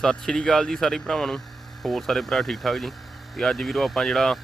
ਸਤਿ ਸ਼੍ਰੀ ਅਕਾਲ ਜੀ ਸਾਰੇ ਭਰਾਵਾਂ ਨੂੰ। ਹੋਰ ਸਾਰੇ ਭਰਾ ਠੀਕ ਠਾਕ ਜੀ? ਤੇ ਅੱਜ ਵੀਰੋ ਆਪਾਂ ਜਿਹੜਾ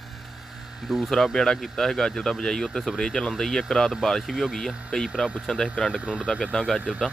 ਦੂਸਰਾ ਬਿਆੜਾ ਕੀਤਾ ਹੈ, ਗਾਜਰ ਦਾ ਬਜਾਈ ਉੱਤੇ ਸਪਰੇਅ ਚੱਲਣ ਦੀ ਹੈ ਇੱਕ ਰਾਤ ਬਾਰਿਸ਼ ਵੀ ਹੋ ਗਈ ਆ। ਕਈ ਭਰਾ ਪੁੱਛਣ ਦਾ ਇਹ ਕਰੰਟ ਕਰੰਟ ਦਾ ਕਿਦਾਂ, ਗਾਜਰ ਦਾ।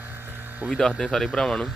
ਉਹ ਵੀ ਦੱਸਦੇ ਸਾਰੇ ਭਰਾਵਾਂ ਨੂੰ।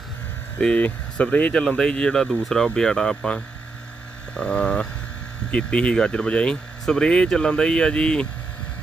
ਤੇ ਸਪਰੇਅ ਚੱਲਣ ਦਾ ਜੀ ਜਿਹੜਾ ਦੂਸਰਾ ਬਿਆੜਾ ਆਪਾਂ ਕੀਤੀ ਸੀ ਗਾਜਰ ਬਜਾਈ। ਸਪਰੇਅ ਚੱਲਣ ਦਾ ਹੀ ਆ ਜੀ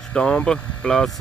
ਸਟਾਂਪ ਪਲੱਸ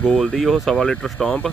ਗੋਲ ਦੀ, ਉਹ ਸਵਾ ਲੀਟਰ ਸਟਾਂਪ।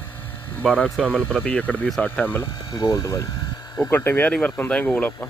1200 ml ਪ੍ਰਤੀ ਏਕੜ ਦੀ 60 ml ਗੋਲ ਦਵਾਈ ਉਹ ਕੱਟੇ ਵਿਆਹ ਹੀ ਵਰਤਨ ਦਾ ਗੋਲ ਆਪਾਂ।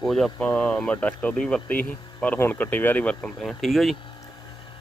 ਕੁਝ ਆਪਾਂ ਮੈਂ ਡਸਟ ਉਹਦੀ ਵੀ ਵਰਤੀ ਸੀ, ਪਰ ਹੁਣ ਕੱਟੇ ਵਿਆਹ ਹੀ ਵਰਤਨ ਦਾ ਠੀਕ ਹੈ ਜੀ?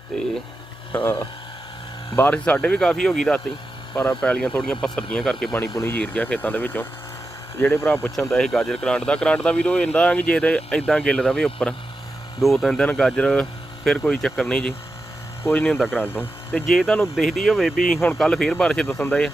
ਤੇ ਬਾਰਿਸ਼ ਸਾਡੇ ਵੀ ਕਾਫੀ ਹੋ ਗਈ ਰਾਤੀ, ਪਰ ਪੈਲੀਆਂ ਥੋੜੀਆਂ ਪਸਰਦੀਆਂ ਕਰਕੇ ਪਾਣੀ ਪੂਣੀ ਜੀਰ ਗਿਆ ਖੇਤਾਂ ਦੇ ਵਿੱਚੋਂ। ਜਿਹੜੇ ਭਰਾ ਪੁੱਛਣ ਦਾ ਇਹ ਗਾਜਰ ਕਰਾਂਟ ਦਾ ਕਰਾਂਟ ਦਾ ਵੀਰੋ ਇੰਦਾ ਕਿ ਜੇ ਤੇ ਇਦਾਂ ਗਿੱਲ ਰਵੇ ਉੱਪਰ। ਦੋ ਤਿੰਨ ਦਿਨ ਗਾਜਰ, ਫਿਰ ਕੋਈ ਚੱਕਰ ਨਹੀਂ ਜੀ। ਕੁਝ ਨਹੀਂ ਹੁੰਦਾ ਕਰਾਂਟ ਨੂੰ। ਤੇ ਜੇ ਤੁਹਾਨੂੰ ਦਿਖਦੀ ਹੋਵੇ ਵੀ ਹੁਣ ਕੱਲ ਫੇਰ ਬਾਰਿਸ਼ ਦੱਸਣ ਦਾ ਹੈ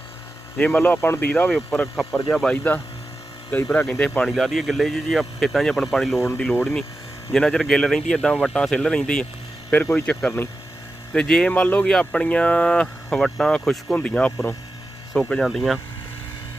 ਜੇ ਮੰਨ ਲਓ ਆਪਾਂ ਨੂੰ ਦੀਦਾ ਹੋਵੇ ਉੱਪਰ ਖੱਪਰ ਜਿਹਾ ਬਾਈਦਾ ਕਈ ਭਰਾ ਕਹਿੰਦੇ ਪਾਣੀ ਲਾ ਦਈਏ, ਗਿੱਲੇ ਜੀ ਜੀ ਖੇਤਾਂ 'ਚ ਆਪਣਾ ਪਾਣੀ ਲੋੜਨ ਦੀ ਲੋੜ ਨਹੀਂ। ਜਿੰਨਾ ਚਿਰ ਗਿੱਲ ਰਹਿੰਦੀ ਇਦਾਂ ਵਟਾਂ ਸਿੱਲ ਰਹਿੰਦੀ ਹੈ, ਫਿਰ ਕੋਈ ਚੱਕਰ ਨਹੀਂ। ਤੇ ਜੇ ਮੰਨ ਲਓ ਕਿ ਆਪਣੀਆਂ ਵਟਾਂ ਖੁਸ਼ਕ ਹੁੰਦੀਆਂ ਉੱਪਰੋਂ, ਸੁੱਕ ਜਾਂਦੀਆਂ,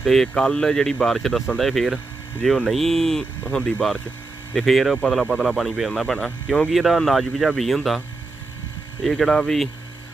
ਤੇ ਕੱਲ ਜਿਹੜੀ ਬਾਰਿਸ਼ ਦੱਸਣ ਦਾ ਫੇਰ, ਜੇ ਉਹ ਨਹੀਂ ਹੁੰਦੀ ਬਾਰਿਸ਼, ਤੇ ਫੇਰ ਪਤਲਾ ਪਤਲਾ ਪਾਣੀ ਫੇਰਨਾ ਪੈਣਾ, ਕਿਉਂਕਿ ਇਹਦਾ ਨਾਜ਼ੁਕ ਜਿਹਾ ਬੀਜ ਹੁੰਦਾ। ਇਹ ਕਿਹੜਾ ਵੀ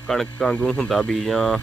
ਕਣਕ ਵਾਂਗੂ ਹੁੰਦਾ ਬੀਜ ਜਾਂ,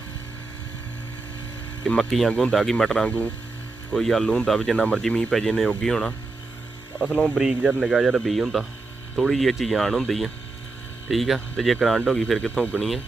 ਕਿ ਮੱਕੀ ਵਾਂਗੂ ਹੁੰਦਾ, ਕਿ ਮਟਰ ਵਾਂਗੂ ਕੋਈ ਆਲੂ ਹੁੰਦਾ ਵੀ ਜਿੰਨਾ ਮਰਜ਼ੀ ਮੀਂਹ ਪੈ ਜੇ ਨੇ ਉੱਗੀ ਹੋਣਾ। ਅਸਲੋਂ ਬਰੀਕ ਜਿਹਾ ਨਿਗਾ ਜਿਹਾ ਬੀ ਹੁੰਦਾ ਥੋੜੀ ਜਿਹੀ ਅੱਛੀ ਜਾਨ ਹੁੰਦੀ ਆ। ਠੀਕ ਆ, ਤੇ ਜੇ ਕਰੰਟ ਹੋ ਗਈ, ਫਿਰ ਕਿੱਥੋਂ ਉੱਗਣੀ ਹੈ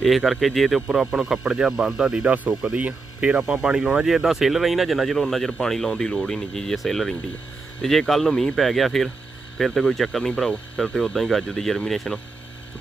ਇਹ ਕਰਕੇ ਜੇ ਤੇ ਉੱਪਰ ਆਪਾਂ ਨੂੰ ਖੱਪੜ ਜਿਹਾ ਬੰਨਦਾ ਦੀਦਾ ਸੁੱਕਦੀ ਆ। ਫਿਰ ਆਪਾਂ ਪਾਣੀ ਲਾਉਣਾ, ਜੇ ਇਦਾਂ ਸਿੱਲ ਰਹੀ ਨਾ, ਜਿੰਨਾ ਚਿਰ ਉਹਨਾਂ ਚਿਰ ਪਾਣੀ ਲਾਉਣ ਦੀ ਲੋੜ ਹੀ ਨਹੀਂ ਜੀ, ਜੇ ਸਿੱਲ ਰਹਿੰਦੀ ਆ। ਤੇ ਜੇ ਕੱਲ ਨੂੰ ਮੀਂਹ ਪੈ ਗਿਆ ਫਿਰ ਫਿਰ ਤੇ ਕੋਈ ਚੱਕਰ ਨਹੀਂ ਭਰਾਓ, ਫਿਰ ਤੇ ਉਦਾਂ ਹੀ ਗਾਜਰ ਦੀ ਜਰਮੀਨੇਸ਼ਨ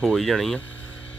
ਹੋ ਹੀ ਜਾਣੀ ਆ।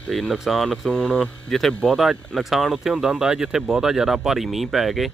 ਤੇ ਨੁਕਸਾਨ ਨੁਕਸੂਨ ਜਿੱਥੇ ਬਹੁਤਾ, ਨੁਕਸਾਨ ਉੱਥੇ ਹੁੰਦਾ ਹੁੰਦਾ, ਜਿੱਥੇ ਬਹੁਤਾ ਜ਼ਿਆਦਾ ਭਾਰੀ ਮੀਂਹ ਪੈ ਕੇ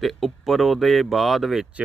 ਤੇ ਉੱਪਰ ਉਹਦੇ ਬਾਅਦ ਵਿੱਚ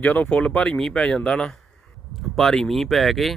ਜਦੋਂ ਫੁੱਲ ਭਾਰੀ ਮੀਂਹ ਪੈ ਜਾਂਦਾ ਨਾ, ਭਾਰੀ ਮੀਂਹ ਪੈ ਕੇ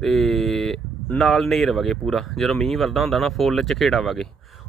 ਤੇ ਨਾਲ ਨੇਰ ਵਗੇ ਪੂਰਾ, ਜਦੋਂ ਮੀਂਹ ਵਰਦਾ ਹੁੰਦਾ ਨਾ ਫੁੱਲ ਚਖੇੜਾ ਵਗੇ,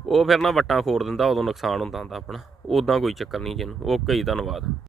ਉਹ ਫਿਰ ਨਾ ਵੱਟਾਂ ਖੋਰ ਦਿੰਦਾ, ਉਦੋਂ ਨੁਕਸਾਨ ਹੁੰਦਾ ਹੁੰਦਾ ਆਪਣਾ ਉਦਾਂ ਕੋਈ ਚੱਕਰ ਨਹੀਂ ਜਿਹਨੂੰ, ਓਕੇ ਜੀ, ਧੰਨਵਾਦ।